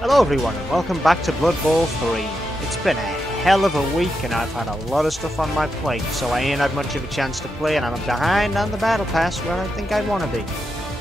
Hello everyone and welcome back to Blood Bowl 3. It's been a hell of a week and I've had a lot of stuff on my plate, so I ain't had much of a chance to play and I'm behind on the Battle Pass where I think I'd want to be.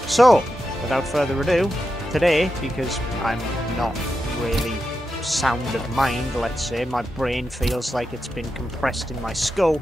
So, without further ado, today, because I'm not really sound of mind, let's say, my brain feels like it's been compressed in my skull,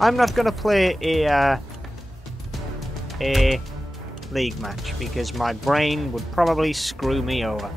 I'm not going to play a, uh, a league match because my brain would probably screw me over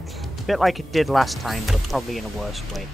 bit like it did last time, but probably in a worse way.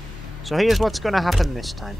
So here's what's going to happen this time.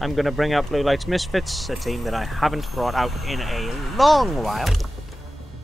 I'm going to bring out Bluelight's Misfits, a team that I haven't brought out in a long while.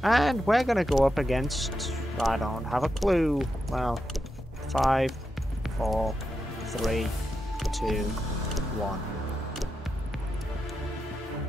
And we're going to go up against... I don't have a clue. Well, five, four, three, two, one.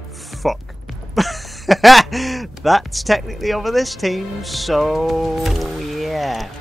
Fuck. That's technically over this team, so yeah.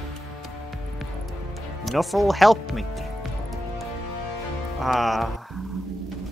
Nuffle, help me. Ah. Uh,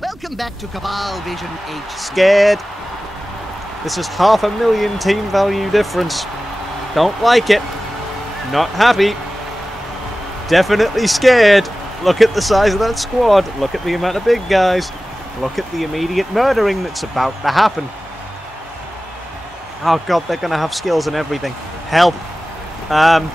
Welcome back to Cabal Vision H. Scared. This is half a million team value difference. Don't like it. Not happy. Definitely scared. Look at the size of that squad. Look at the amount of big guys. Look at the immediate murdering that's about to happen. Oh god, they're gonna have skills and everything. Help. Um,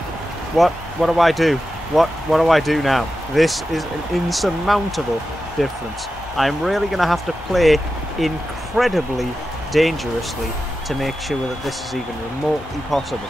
what, what do I do? What what do I do now? This is an insurmountable difference. I'm really going to have to play incredibly dangerously to make sure that this is even remotely possible.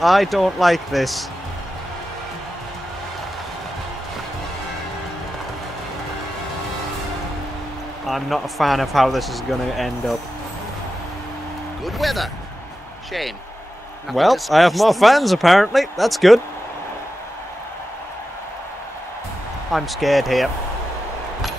I don't like this. I'm not a fan of how this is going to end up. Good weather. Shame. Well, I have more fans apparently. That's good. I'm scared here.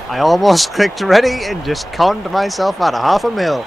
I almost clicked ready and just conned myself out of half a mil.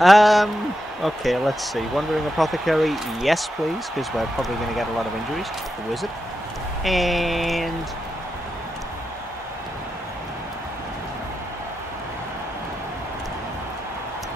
Um, okay, let's see. Wandering Apothecary, yes please, because we're probably going to get a lot of injuries. The Wizard. And...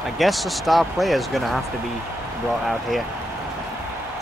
I guess the star player is going to have to be brought out here.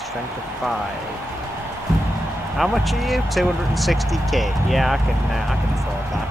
Strength of 5. How much are you? 260k. Yeah, I can, uh, I can afford that.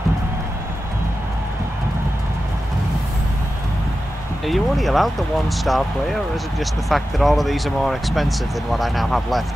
Are you only allowed the one star player, or is it just the fact that all of these are more expensive than what I now have left?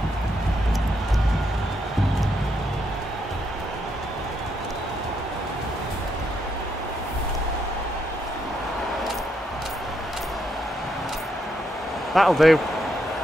That'll do.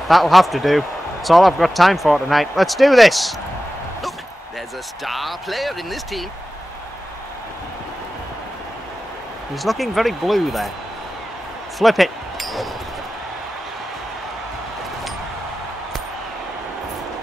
That'll have to do. That's all I've got time for tonight. Let's do this! Look, there's a star player in this team. He's looking very blue there. Flip it.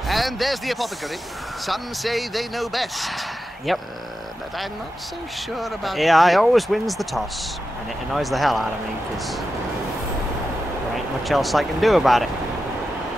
And there's the apothecary. Some say they know best. Yep. Uh, but I'm not so sure about AI always wins the toss, and it annoys the hell out of me because there ain't much else I can do about it.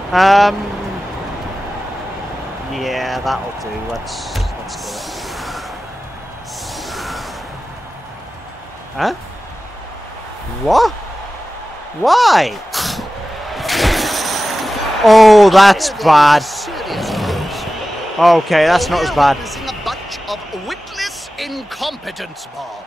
Um, yeah, that'll do. Let's let's do it. Huh? What? Why? Oh, that's bad. Okay, that's not as bad. A bunch of witless incompetence, Bob.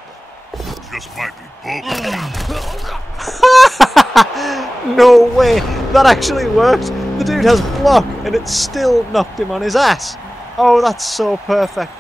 Just might be no way! That actually worked! The dude has block and it still knocked him on his ass! Oh, that's so perfect.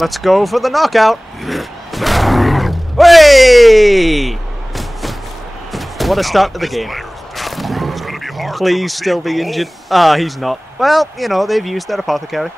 Let's go for the knockout! Hey! What a start to the game. Please still be injured. Ah, he's not. Well, you know, they've used their apothecary.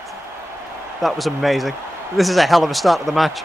That was amazing. This is a hell of a start to the match.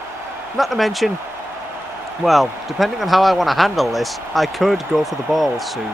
Not to mention, well, depending on how I want to handle this, I could go for the ball soon.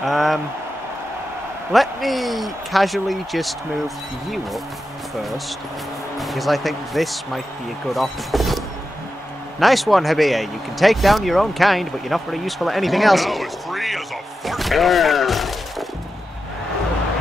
Um, let me casually just move you up first, because I think this might be a good option. Nice one, Habir. You can take down your own kind, but you're not very useful at anything else.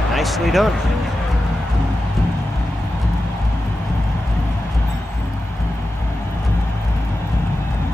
Nicely done.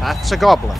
That's a goblin.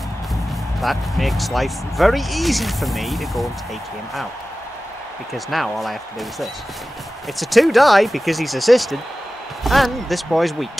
that makes life very easy for me to go and take him out. Because now all I have to do is this. It's a two die because he's assisted, and this boy's weak.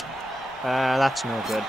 Uh, that's no good.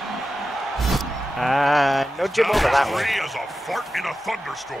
Uh, nudge him over that way. As a fart in a thunderstorm.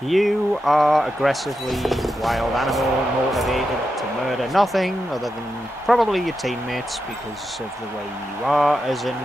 You are aggressively wild animal, motivated to murder nothing other than probably your teammates because of the way you are, as in,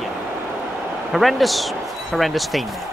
you know, horrendous, horrendous teammate.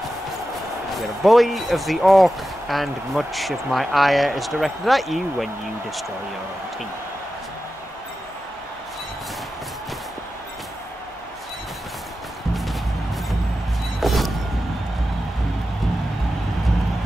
You're a bully of the orc, and much of my ire is directed at you when you destroy your own team.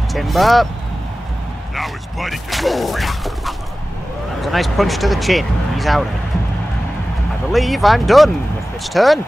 Timber. Now his buddy can. That was a nice punch to the chin. He's out of it. I believe I'm done with this turn.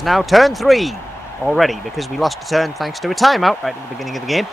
It is now turn three already because we lost a turn thanks to a timeout right at the beginning of the game.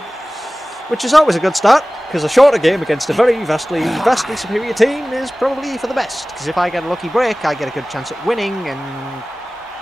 Which is always a good start because a shorter game against a very vastly, vastly superior team is probably for the best. Because if I get a lucky break, I get a good chance at winning and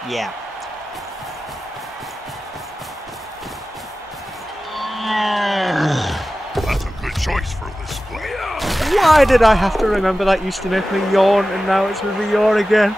yeah. That's a good choice for this play. Why did I have to remember that used to make me yawn and now it's made me yawn again?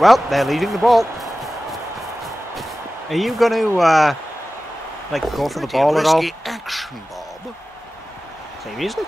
Well, they're leaving the ball. Are you going to, uh, like, go for the ball at all? risky action, Bob. Seriously?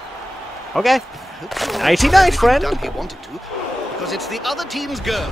Okay. Hopefully Nighty he's night, friend. Done he wanted to, because it's the other team's girl.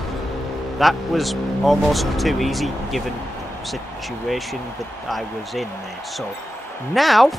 That was almost too easy given situation that I was in there. So, now,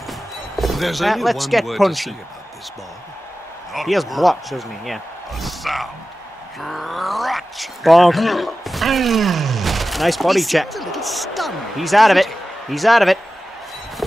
There's Uh, only let's one get word punchy. to say about this, Bob. He has blocks, doesn't he? Yeah. A sound. Bonk. nice body he check. a little stunned. He's out of it. He's out of it.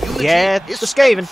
Unity Yeah, the Skaven.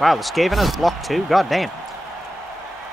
Wow, the Skaven has blocked too. God damn.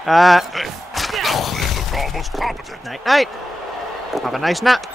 Uh, almost competent. night night. Have a nice nap.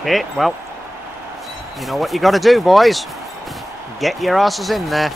Okay, well, you know what you gotta do, boys. Get your asses in there.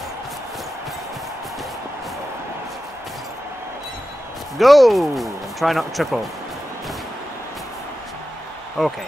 Go! And try not to triple. Okay.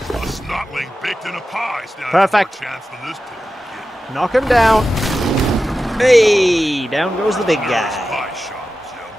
A snotling baked in a pie stands Perfect. chance than this kid. Knock him down. Hey, down goes the big guy. pie shop, Jim.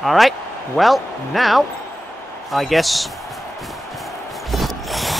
All right. Well, now, I guess.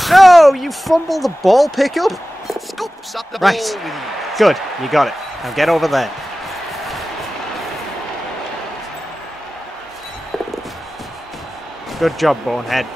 No, you fumble the ball pickup. Scoops up the Right. ball with Good, you got it. Now get over there. Good job, Bonehead.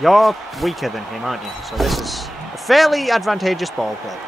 You're weaker than him, aren't you? So this is a fairly advantageous ball play.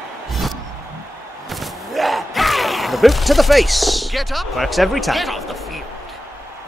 The boot to the face. Get up. Works every time. Get off the field.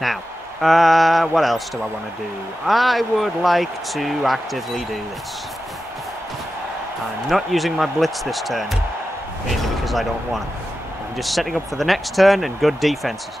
Now, uh, what else do I want to do? I would like to actively do this. I'm not using my blitz this turn, mainly because I don't want to. I'm just setting up for the next turn and good defenses.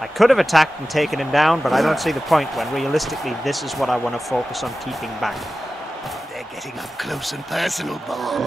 I could have attacked and taken him down, but I don't see the point when realistically this is what I want to focus on keeping back. They're getting up close and personal, Bob.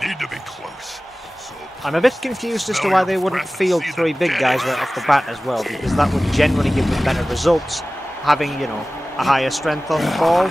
Need to be close. So I'm a bit confused as to why they wouldn't field three big guys right off the bat as well, because that would generally give them better results, having, you know, a higher strength on the ball,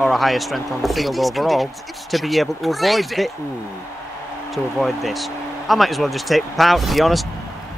or a higher strength on the field overall, to be able to avoid this. To avoid this. I might as well just take the power, to be honest.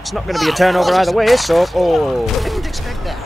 It's not going to be a turnover either way, so... Oh, Didn't expect that.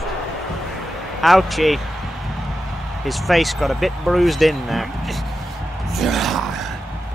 ouchie. His face got a bit bruised in there.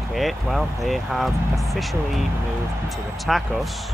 Okay, well, they have officially moved to attack us.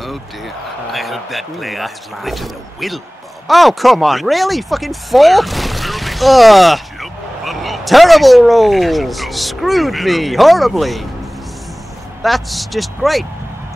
Oh dear. I uh, hope that ooh, player that's has bad. written a will, Bob. Oh, come on, really? Fucking four? Ugh. Jim. Let alone Terrible police. rolls! Screwed me horribly! That's just great.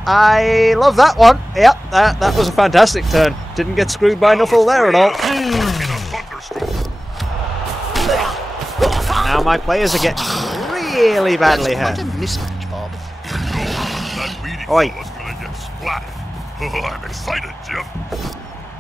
I love that one. Yep, that, that was a fantastic turn. Didn't get screwed by Nuffle there at all. In a thunderstorm. Now my players are getting really badly hurt. quite a mismatch, Bob. Oi. fella's gonna get splatted. Oh, I'm excited, Jim.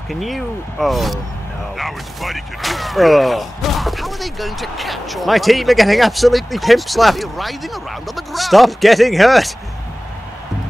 Can you... Oh, no. Now his buddy can do How are they going to catch all My team are getting absolutely pimp slapped. Writhing around on the ground. Stop getting hurt!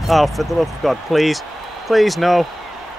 Oh, for the love of God, please. Please, no.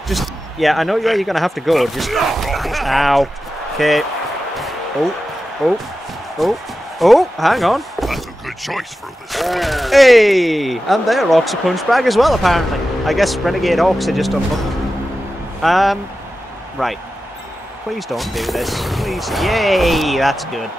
Just, yeah, I know where you're going to have to go. Just, ow. Okay. Oh, oh, oh, oh, hang on. That's a good choice for this. Hey! And there, Orcs a punch bag as well, apparently. I guess Renegade Orcs are just unlucky. Um, right. Please don't do this. Please. Yay! That's good.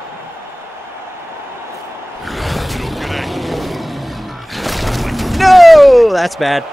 That's bad.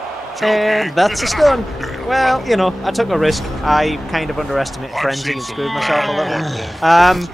And that's a stun. Well, you know, I took a risk. I kind of underestimated Frenzy and screwed myself a little. Um,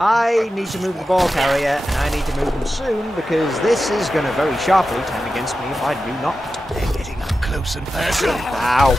I need to move the ball carrier, and I need to move him soon because this is going to very sharply turn against me if I do not. They're getting up close and personal. Ow.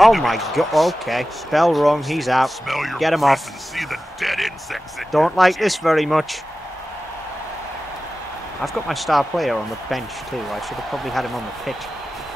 Oh my god. Okay. Spell wrong. He's out. Get him off. and see the dead insects Don't like this very much. I've got my star player on the bench too. I should have probably had him on the pitch.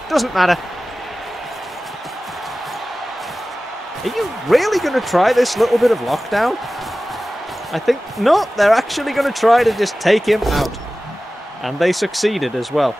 Doesn't matter. Are you really going to try this little bit of lockdown? I think... No, they're actually going to try to just take him out. And they succeeded as well.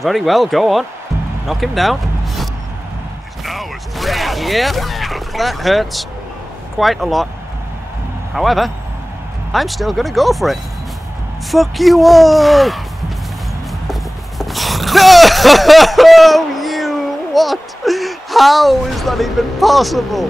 Very well, go on. Knock him down. Yeah, that hurts quite a lot. However, I'm still gonna go for it. Fuck you all! No, you what? How is that even possible?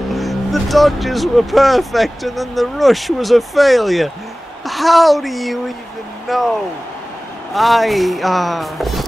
The dodges were perfect and then the rush was a failure. How do you even know? I, uh...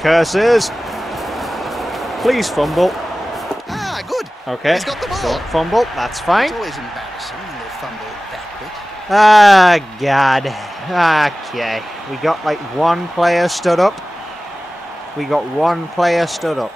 Curses! Please fumble. Okay. He's got the ball. Don't fumble. That's fine. It's always embarrassing when they fumble that bit. Ah, God. Okay. We got like one player stood up. We got one player stood up.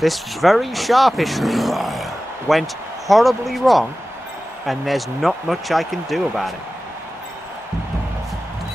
This very sharpishly went horribly wrong, and there's not much I can do about it.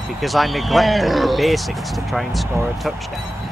Because I neglected the basics to try and score a touchdown.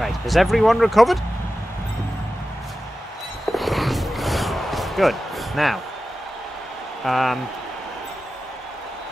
Right, has everyone recovered? Good. Now. Um.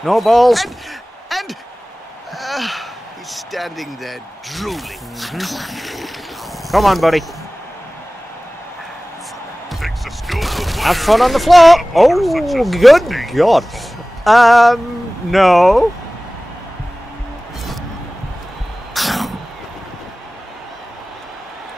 No balls. And, and uh, he's standing there drooling. Come on, buddy. Takes a skillful player Have fun on the floor. stop under such Oh, good sustained God. Assault. Um, no.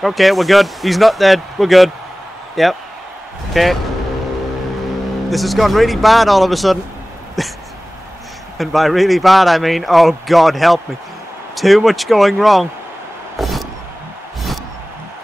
Okay, we're good. He's not dead. We're good. Yep. Okay. This has gone really bad all of a sudden. and by really bad, I mean, oh God, help me. Too much going wrong.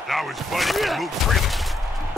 Now his body can move freely.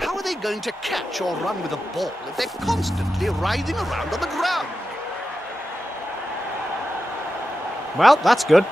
How are they going to catch or run with a ball if they're constantly writhing around on the ground? Well, that's good.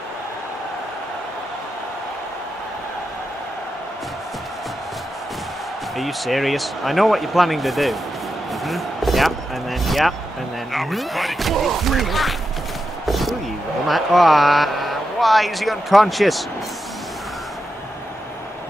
Are you serious? I know what you're planning to do. hmm Yep, and then yep, and then Now his mhm. body can move freely. Screw you, little man. Ah, why is he unconscious?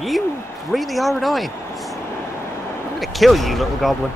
You really are annoying. I'm gonna kill you, little goblin.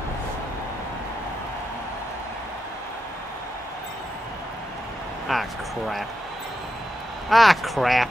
Ah, crap. Ah, crap.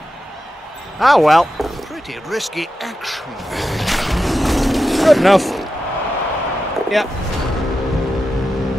Ah, well. Pretty risky action. Good enough. Yep.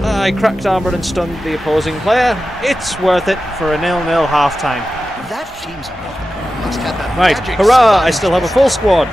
I cracked armor and stunned the opposing player. It's worth it for a nil-nil half-time. That seems enough. Must have that Right, hurrah! I still have a full squad.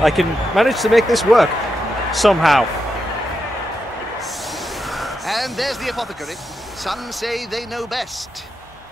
I can manage to make this work. Somehow. And there's the apothecary. Some say they know best.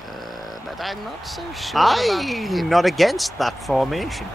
Uh, but I'm not so sure. I'm not against that formation.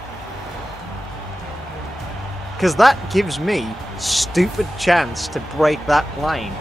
Because that gives me stupid chance to break that line.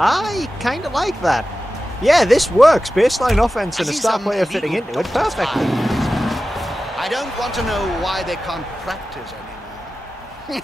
I kind of like that. Yeah, this works. Baseline offense and a star player fitting into it perfectly. I don't want to know why they can't practice anymore.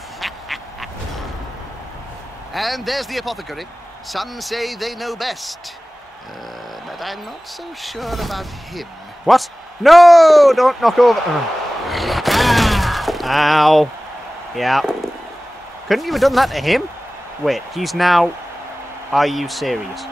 and there's the apothecary. Some say they know best. Uh, but I'm not so sure about him. What? No! Don't knock over. Ugh. Ow. Yeah. Couldn't you have done that to him? Wait, he's now... Are you serious?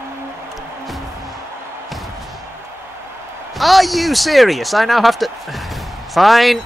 Are you serious? I now have to... Fine.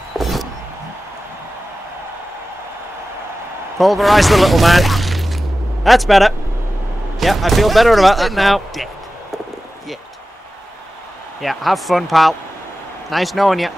Pulverize the little man. That's better. Yeah, I feel better about that now. Yeah, have fun, pal. Nice knowing you.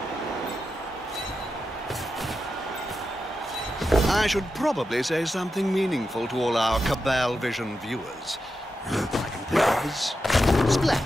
I should probably say something meaningful to all our Cabal Vision viewers. I can think of Splat.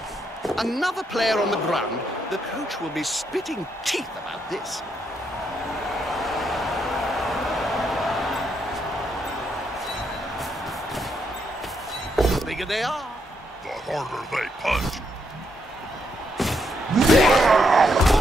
Another player on the ground. The coach will be spitting teeth about this. The bigger they are, The harder they punch.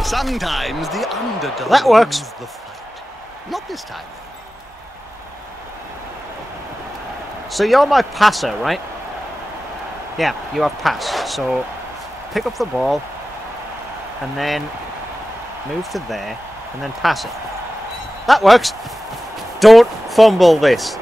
Sometimes the underdog That works. wins the fight. Not this time. So you're my passer, right? Yeah, you have pass. So pick up the ball and then move to there and then pass it. That works. Don't fumble this.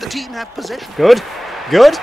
The team have possession. Good. Good.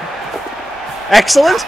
Excellent.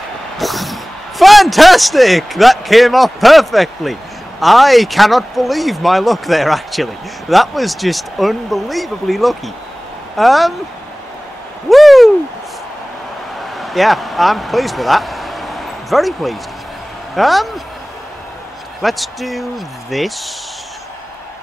Fantastic! That came off perfectly. I cannot believe my luck there, actually. That was just unbelievably lucky. Um, woo! Yeah, I'm pleased with that. Very pleased. Um, let's do this,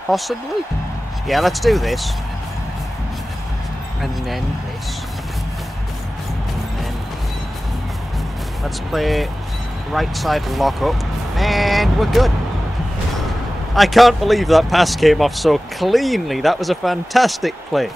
possibly. Yeah, let's do this, and then this, and then let's play right side lock up, and we're good. I can't believe that pass came off so cleanly. That was a fantastic play.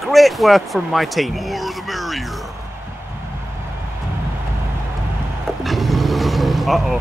Great work from my team. More the merrier. Uh-oh.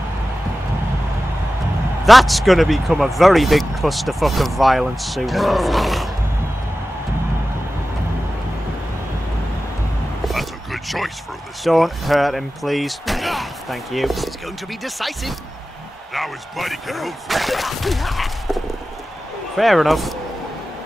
That's going to become a very big clusterfuck of violence soon enough. That's a good choice for this. Don't hurt him, please. Thank you. This is going to be decisive. Now his buddy can move. Fair enough.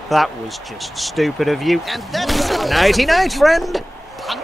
That was just stupid of you. And that's Nighty night, friend! punk.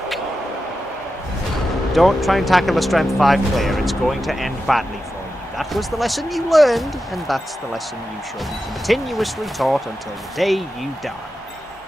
Don't try and tackle a strength 5 player, it's going to end badly for you. That was the lesson you learned, and that's the lesson you shall be continuously taught until the day you die.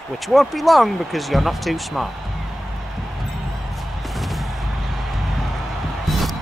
Which won't be long because you're not too smart.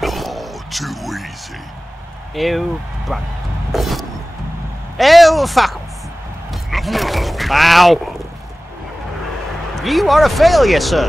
Oh, too easy. Ew, bug. Ew, fuck off! Ow! You are a failure, sir.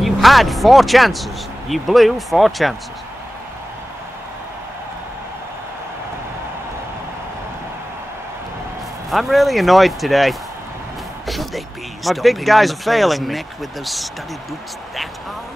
You had four chances. You blew four chances. I'm really annoyed today. Should they be My big guys are failing me. neck with those studded boots that hard?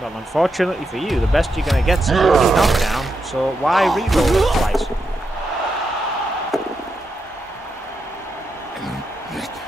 Well, unfortunately for you, the best you're going to get is a knockdown, so why reroll it twice?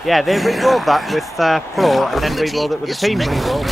Yeah, they re-rolled that with uh, Pro and then re-rolled it with a team re-roll,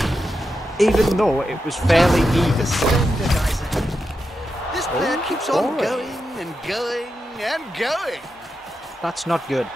even though it was fairly even. Slender This player Oh, keeps on going and going and going. That's not good.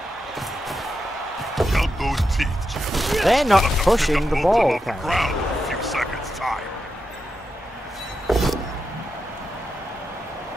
Count those teeth, They're not Let them pick pushing the most of them ball, off the Karen. ground in a few seconds time.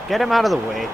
Get him out of the way.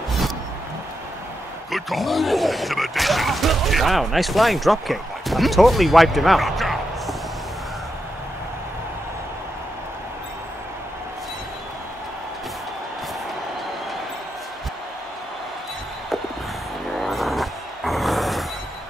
Good call. Intimidation is the key. Wow, nice flying dropkick. That totally wiped him out.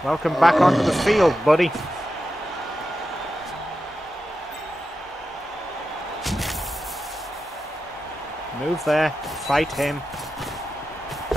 Welcome back onto the field, buddy. Move there. Fight him.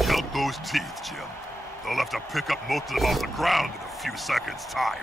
Count those teeth, Jim. They'll have to pick up most of them off the ground in a few seconds' time.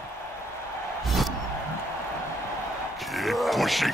Keep pushing.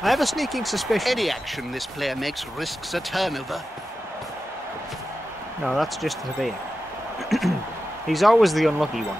I have a sneaking suspicion. Any action this player makes risks a turnover. No, that's just Habir. He's always the unlucky one.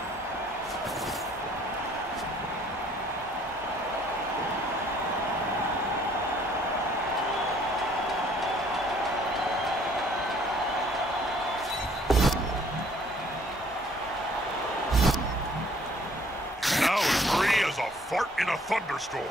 Now as free as a fart in a thunderstorm.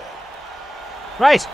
Right.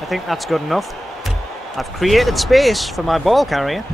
I think that's good enough. I've created space for my ball carrier.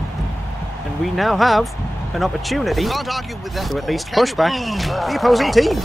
And we now have an opportunity Can't argue with that. to at least push back the opposing team.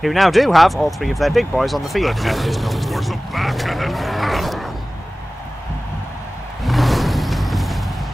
Who now do have all three of their big boys on the field. That's it. Force them back and then...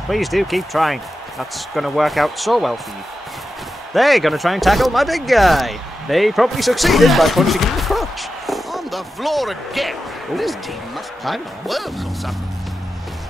Please do keep trying. That's going to work out so well for you. They're going to try and tackle my big guy. They probably succeeded by punching him in the crotch. On the floor again. This team must Hang have worms or something.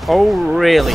Oh, really?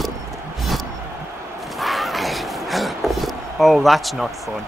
Oh, that's not fun.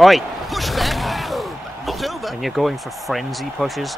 Oi, Push back, but not over. and you're going for frenzy pushes?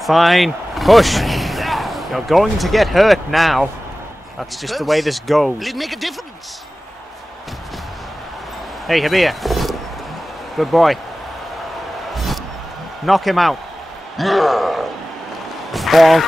Fine, push. You're going to get hurt now. That's just the way this Will goes. it make a difference? Hey, Habir. Good boy. Knock him out. Bonk.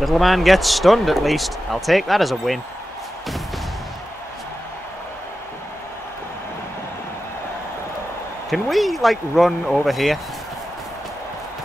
Little man gets stunned at least. I'll take that as a win. Can we, like, run over here?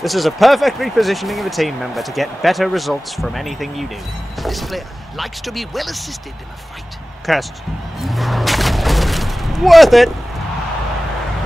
This is a perfect repositioning of a team member to get better results from anything you do. This player likes to be well assisted in a fight. Cursed. Worth it!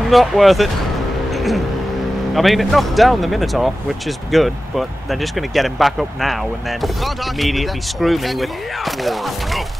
Not worth it. I mean, it knocked down the Minotaur, which is good, but they're just going to get him back up now and then Can't argue with immediately screw me with... you? No. Oh.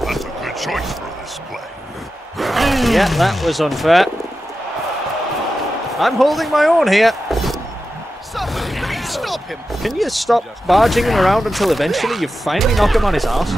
That's a good choice for this play. Yeah, that was unfair. I'm holding my own here. Somebody please stop him. Can you stop barging him around until eventually you finally knock him on his ass?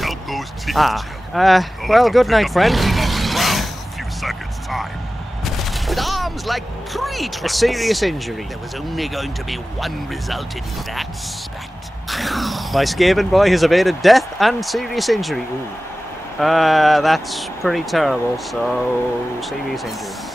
Count Ah, uh, well, good night, up friend. most of them off the ground in a few seconds' time. With arms like tree A serious injury. There was only going to be one result in that spat. My Skaven boy has evaded death and serious injury. Ooh. Uh, that's pretty terrible, so serious injury.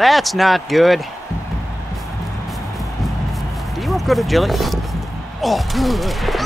That's not good. Do you have good agility? Oh,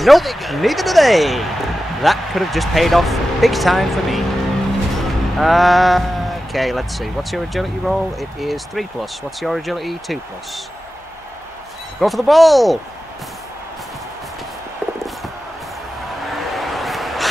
nope, neither do they. That could have just paid off big time for me. Uh, okay, let's see. What's your agility roll? It is 3 plus. What's your agility? 2 plus. Go for the ball!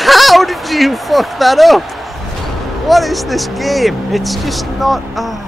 How did you fuck that up? What is this game? It's just not. Uh,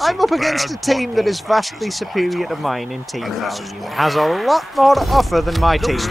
I'm up against a team Blood that Bowl is vastly matches in my superior to mine in team And this value. one. Has a lot more to offer than my team does.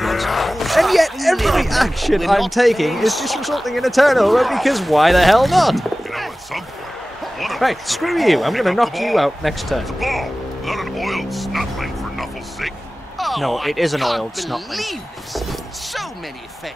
And yet every action I'm taking is just resulting in a turnover because why the hell not? You know, at some point, one of Right, screw you. I'm gonna knock you out next turn. The ball, not an oiled snotling for Nuffle's sake. Oh, No, it is an I oiled can't snotling. believe this. So many fails.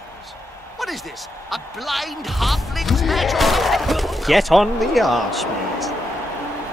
What is this? A blind halflings match or something? Get on the arse, mate.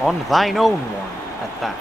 On thine own one, at that.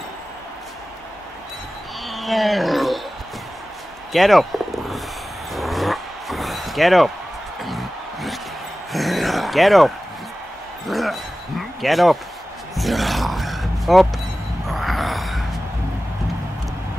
Get up. Get up. Get up. Get up. Up.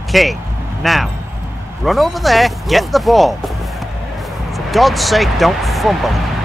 Okay, now, run over there, get the ball. For God's sake, don't fumble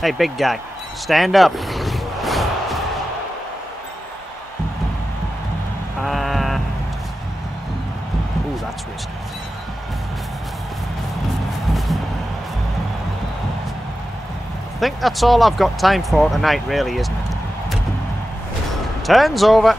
Hey, big guy, stand up. And... Ooh, that's risky. I think that's all I've got time for tonight, really, isn't it? Turns over.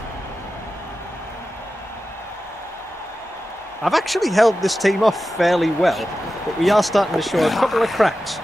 I've actually held this team off fairly well, but we are starting to show a couple of cracks.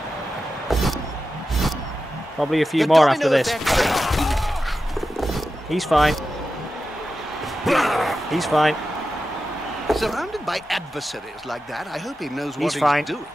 Probably a few the more after this. He's fine. He's fine. Surrounded by adversaries like that, I hope he knows what he's, he's doing.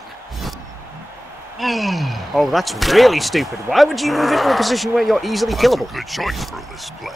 Oh, that's really stupid. Why would you move into a position where you're easily that's killable? good choice for this play.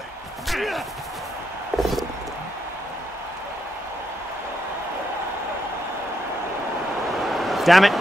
Damn it.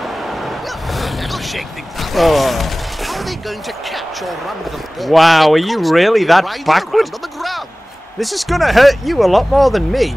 Well, that'll shake things up. Oh. Are they going to catch or run with the ball? Wow, They're you really that backward? On the ground. This is gonna hurt you a lot more than me.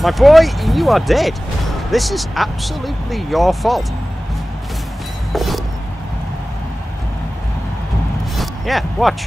My boy, you are dead. This is absolutely your fault. Yeah, watch.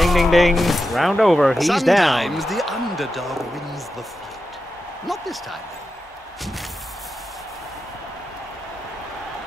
Ding, ding, ding. Round over. He's down. Sometimes the underdog wins the fight. Not this time, though.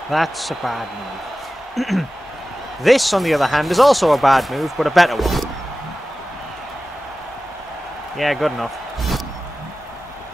That's a bad move. this, on the other hand, is also a bad move, but a better one. Yeah, good enough.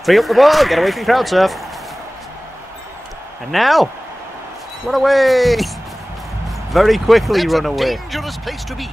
Free up the ball, get away from crowd surf. And now, run away! Very quickly That's run away. dangerous place to be.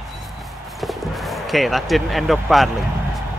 Okay, that didn't end up badly.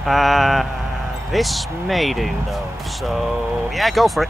Uh, this may do though. So yeah, go for it.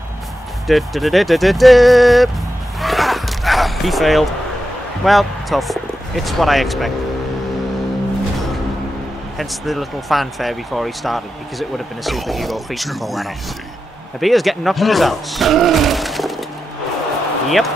Du- du- du. He failed. Well, tough. It's what I expected. Hence the little fanfare before he started, because it would have been a superhero feat to pull that off. easy. Getting knocked ass. Yep.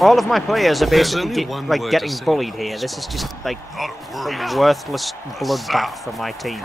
All of my players are basically get- like getting bullied here. this is just like a a worthless bloodbath for my team.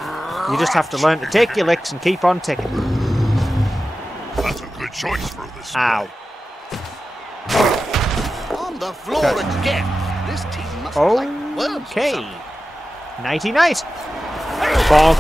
You just have to learn to take your licks and keep on ticking. That's a good choice for this. Ow. The floor Okay. again. This team must be like worms Okay. Nighty night. Bonk.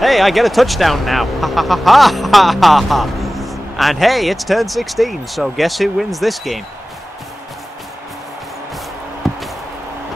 Hey, I get a touchdown now. Ha ha ha ha ha ha ha. And hey, it's turn 16, so guess who wins this game?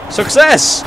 Success!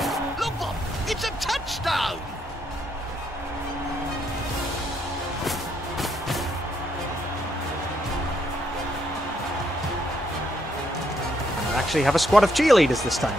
Actually have a squad of cheerleaders this time.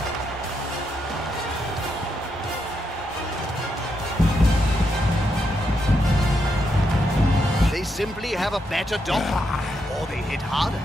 They simply have a better dog, ah. or they hit harder.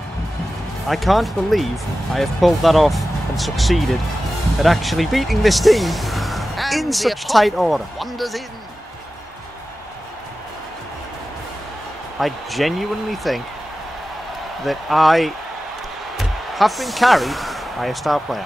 I can't believe I have pulled that off and succeeded at actually beating this team And in such tight order. Wanders in. I genuinely think that I have been carried by a star player.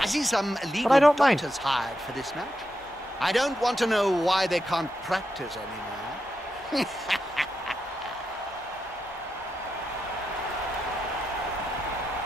I see some illegal I don't mind. hired for this match. I don't want to know why they can't practice anymore.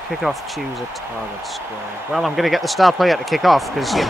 Kick off, choose a target square. Well, I'm going to get the star player to kick off because, you know.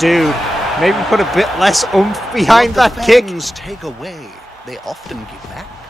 Dude, maybe put a bit less oomph behind what that the kick. take away, they often give back.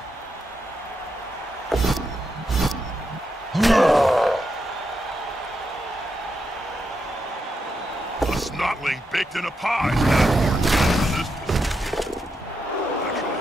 A snotling baked in a pie. That's this Actually,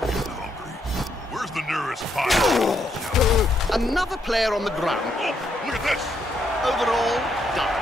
I'm getting hungry. Where's the nearest pie? Another player on the ground. Oh, look at this. Overall, done.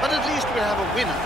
But at least we have a winner.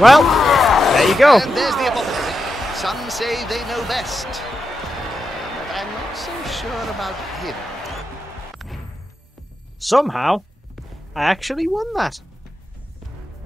Well, there you go. And there's the apothecary. Some say they know best. But I'm not so sure about him. Somehow, I actually won that.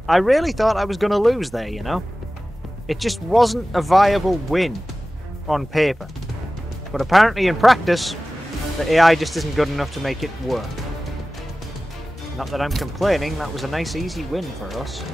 I really thought I was going to lose there, you know? It just wasn't a viable win on paper. But apparently in practice, the AI just isn't good enough to make it work. Not that I'm complaining, that was a nice easy win for us.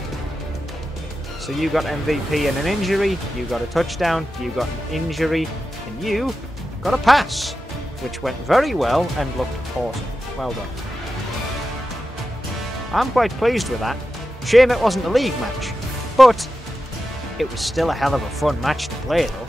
So you got MVP and an injury, you got a touchdown, you got an injury, and you got a pass, which went very well and looked awesome. Well done. I'm quite pleased with that. Shame it wasn't a league match, but it was still a hell of a fun match to play though.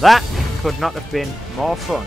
That could not have been more fun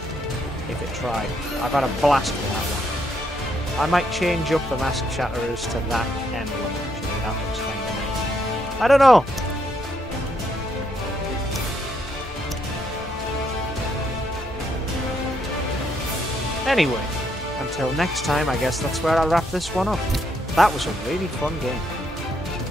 if it tried. I've had a blast with that one. I might change up the mask shatterers to that emblem actually, that looks nice. I don't know. Anyway, until next time, I guess that's where I'll wrap this one up. That was a really fun game.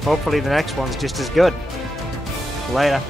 Hopefully the next one's just as good. Later.